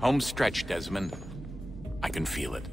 Home stretch, Desmond. I can feel it.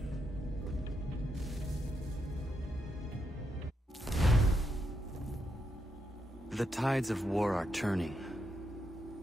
The tides of war are turning.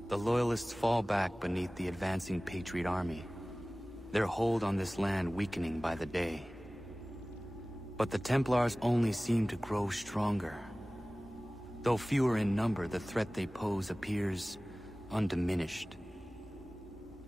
The Loyalists fall back beneath the advancing Patriot army. Their hold on this land weakening by the day. But the Templars only seem to grow stronger. Though fewer in number, the threat they pose appears undiminished.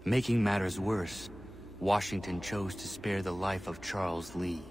Making matters worse, Washington chose to spare the life of Charles Lee.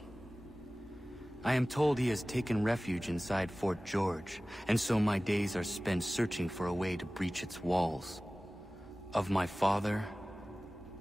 I am told he has taken refuge inside Fort George, and so my days are spent searching for a way to breach its walls. Of my father,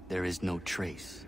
there is no trace,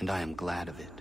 and I am glad of it.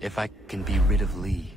If I can be rid of Lee,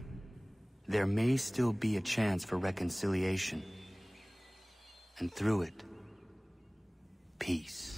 there may still be a chance for reconciliation. And through it, peace.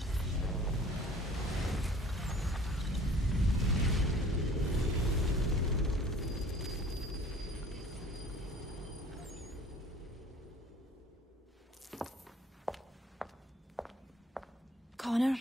Connor,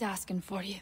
he's asking for you.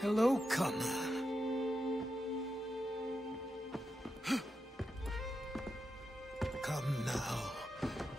Hello, Connor. Come now.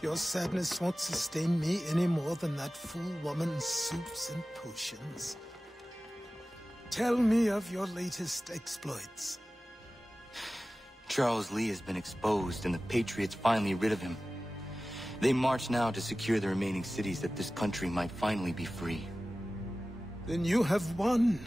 Your sadness won't sustain me any more than that fool woman's soups and potions. Tell me of your latest exploits. Charles Lee has been exposed and the Patriots finally rid of him. They march now to secure the remaining cities that this country might finally be free. Then you have won.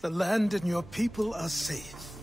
The land and your people are safe.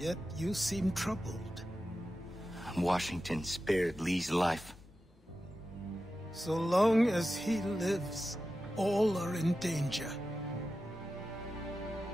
Yet you seem troubled. Washington spared Lee's life. So long as he lives, all are in danger.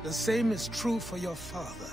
The same is true for your father.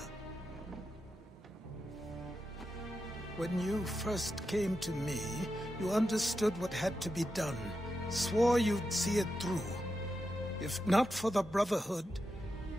When you first came to me, you understood what had to be done, swore you'd see it through. If not for the Brotherhood,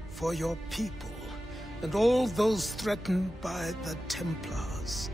for your people, and all those threatened by the Templars.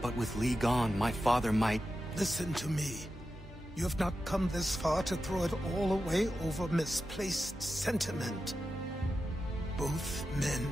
But with Lee gone, my father might... Listen to me. You have not come this far to throw it all away over misplaced sentiment. Both men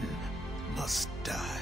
must die.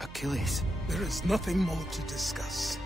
Achilles. There is nothing more to discuss.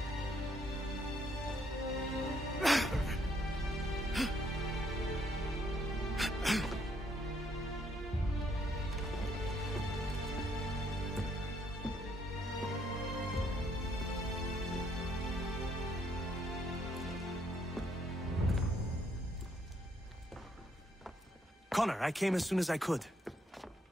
Connor, I came as soon as I could.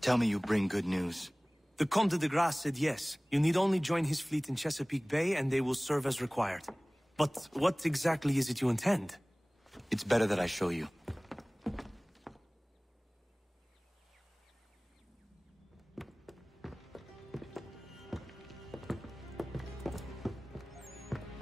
Tell me you bring good news. The Comte de Grasse said yes. You need only join his fleet in Chesapeake Bay and they will serve as required. But what exactly is it you intend? It's better that I show you.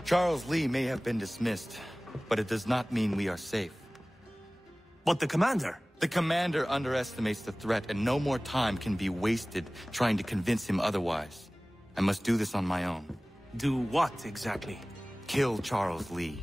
Charles Lee may have been dismissed, but it does not mean we are safe. But the commander? The commander underestimates the threat, and no more time can be wasted trying to convince him otherwise. I must do this on my own. Do what, exactly? Kill Charles Lee.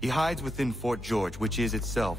He hides within Fort George, which is itself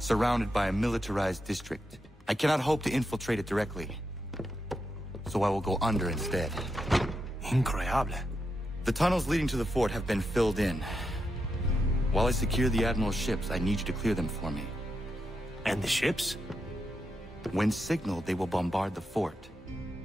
surrounded by a militarized district. I cannot hope to infiltrate it directly. So I will go under instead. Incroyable. The tunnels leading to the fort have been filled in. While I secure the Admiral's ships, I need you to clear them for me. And the ships? When signaled, they will bombard the fort.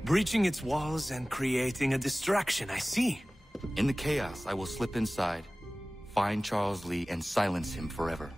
Breaching its walls and creating a distraction, I see. In the chaos, I will slip inside, find Charles Lee, and silence him forever.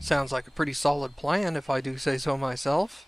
Sounds like a pretty solid plan, if I do say so myself.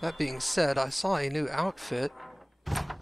That being said, I saw a new outfit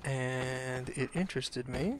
and it interested me.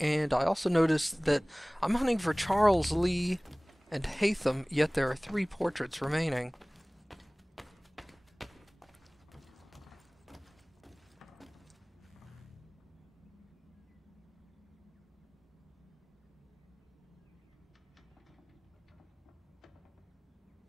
And I also noticed that I'm hunting for Charles Lee and Haytham, yet there are three portraits remaining.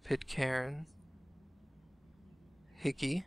Pitcairn, Hickey,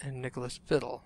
and Nicholas Biddle.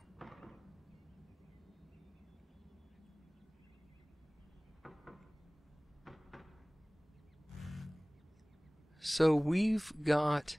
So we've got...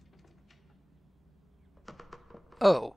Oh.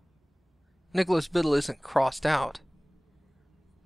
Nicholas Biddle isn't crossed out.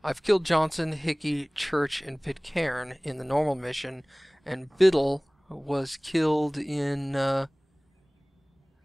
I've killed Johnson, Hickey, Church, and Pitcairn in the normal mission, and Biddle was killed in... Uh...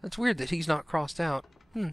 That's weird that he's not crossed out. Hmm.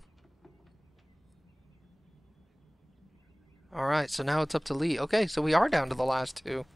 Alright, so now it's up to Lee. Okay, so we are down to the last two.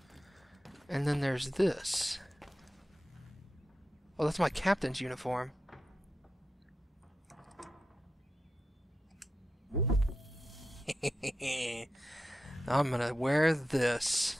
And then there's this. Oh, that's my captain's uniform. I'm gonna wear this.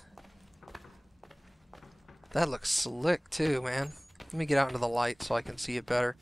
That looks slick too, man. Let me get out into the light so I can see it better.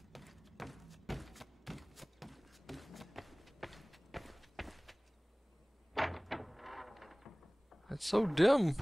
It's so dim.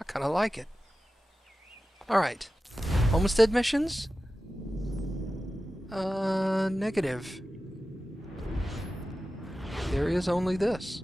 I kind of like it. Alright. Homestead missions? Uh, negative. There is only this.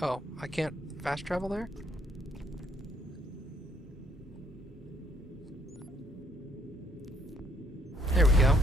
Oh, I can't fast travel there? There we go.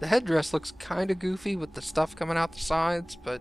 The headdress looks kind of goofy with the stuff coming out the sides, but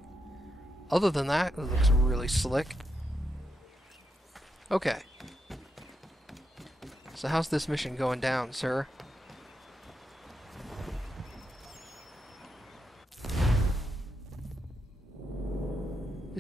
other than that, it looks really slick. Okay. So how's this mission going down, sir?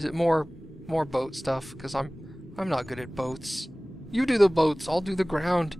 Is it more more boat stuff? Because I'm I'm not good at boats. You do the boats, I'll do the ground.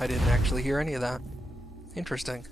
I didn't actually hear any of that. Interesting.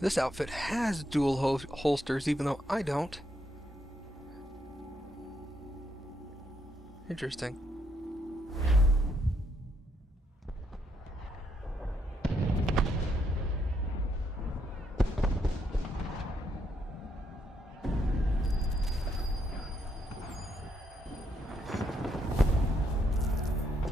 This outfit has dual hol holsters, even though I don't. Interesting.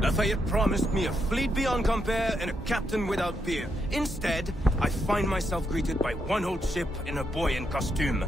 Lafayette promised me a fleet beyond compare and a captain without peer. Instead, I find myself greeted by one old ship and a boy in costume.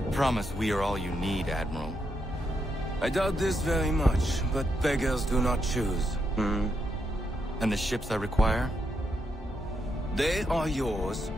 I promise we are all you need, Admiral. I doubt this very much, but beggars do not choose. Hmm? And the ships I require? They are yours,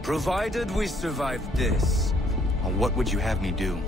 provided we survive this. what would you have me do?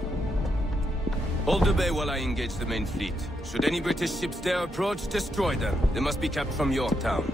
Hold the bay while I engage the main fleet. Should any British ships dare approach, destroy them. They must be kept from Yorktown.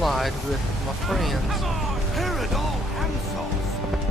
Don't with my friends. Come on, Herod all.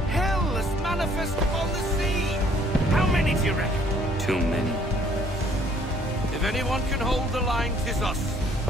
Hell is manifest upon the sea. How many do you reckon? Too many. If anyone can hold the line, tis us.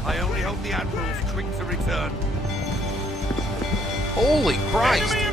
I only hope the Admiral's quick to return. Holy Christ! Enemy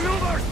maneuvers!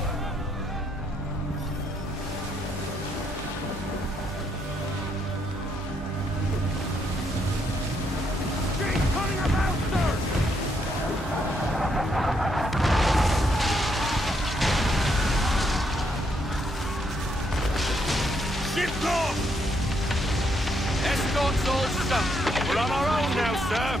Escort's all stuck. We're on our own now, sir.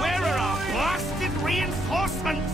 Where are our blasted reinforcements?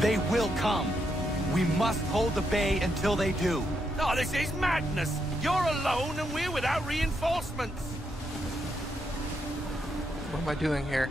They will come. We must hold the bay until they do. Oh, this is madness! You're alone and we're without reinforcements! What am I doing here?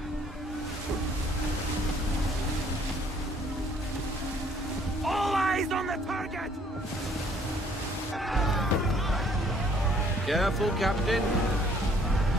All eyes on the target! Careful, Captain.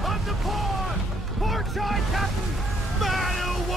On the port! Port side, Captain! Man of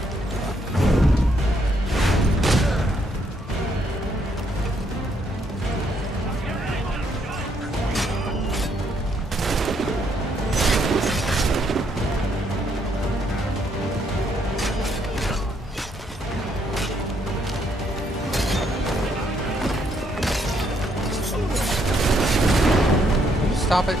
Stop it.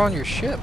On your ship?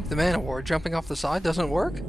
Escape the man of war. Jumping off the side doesn't work?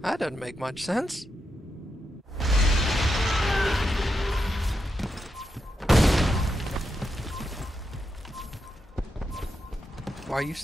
That doesn't make much sense. Why are you...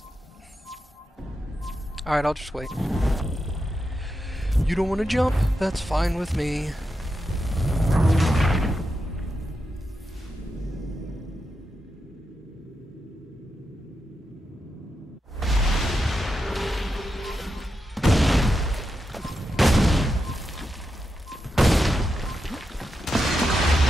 Alright, I'll just wait. You don't want to jump? That's fine with me.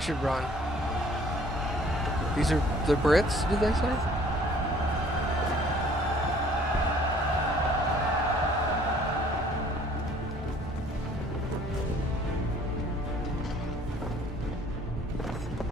Should run. These are the Brits, did they say?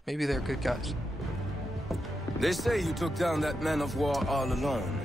Maybe they're good guys. They say you took down that man of war all alone.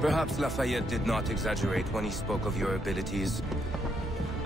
Perhaps Lafayette did not exaggerate when he spoke of your abilities.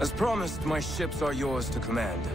As promised, my ships are yours to command.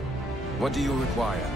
What do you require?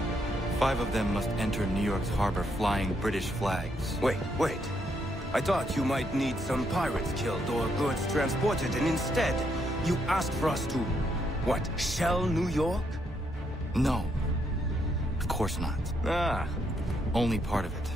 Five of them must enter New York's harbor flying British flags. Wait, wait. I thought you might need some pirates killed or goods transported, and instead, you asked for us to What, shell New York? No. Of course not. Ah, Only part of it.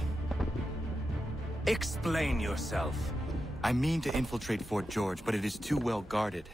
explain yourself. I mean to infiltrate Fort George, but it is too well guarded.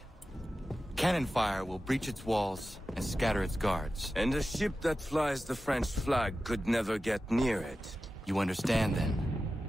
Cannon fire will breach its walls and scatter its guards. And a ship that flies the French flag could never get near it. You understand then?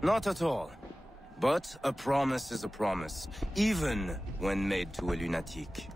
Not at all. But a promise is a promise, even when made to a lunatic.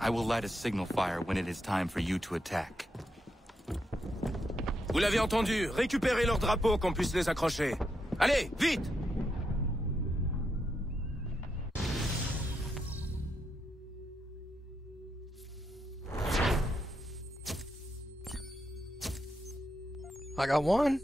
I will light a signal fire when it is time for you to attack. Vous l'avez entendu, récupérez leurs drapeaux qu'on puisse les accrocher. Allez, vite I got one.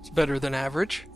It's better than average.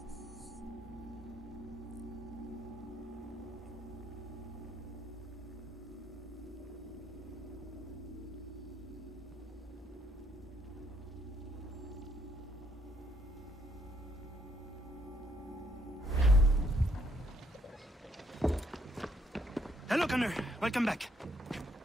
Hello, Connor. Welcome back.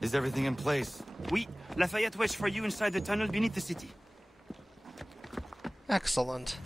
Is everything in place? Oui, Lafayette waits for you inside the tunnel beneath the city. Excellent.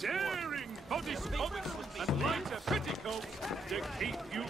Daring body and lighter petticoats to keep you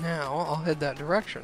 Now I'll head that direction.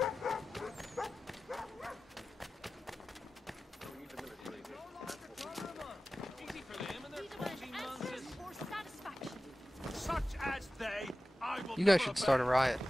You guys should start a riot.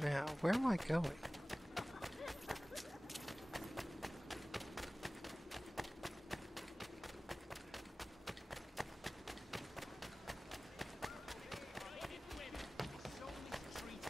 Now, where am I going?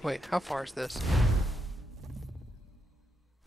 Wait, how far is this?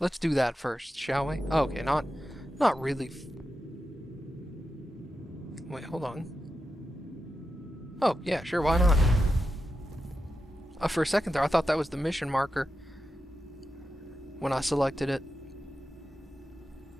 Let's do that first, shall we? Oh, okay, not not really. Wait, hold on. Oh, yeah, sure, why not? Uh, for a second there, I thought that was the mission marker when I selected it.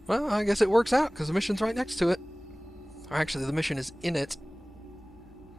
Well, I guess it works out, because the mission's right next to it. Or actually, the mission is in it.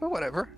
But whatever.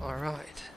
Alright.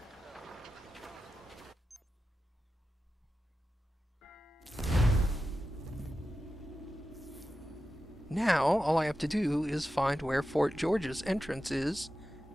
Now, all I have to do is find where Fort George's entrance is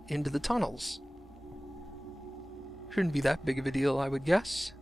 into the tunnels. Shouldn't be that big of a deal, I would guess.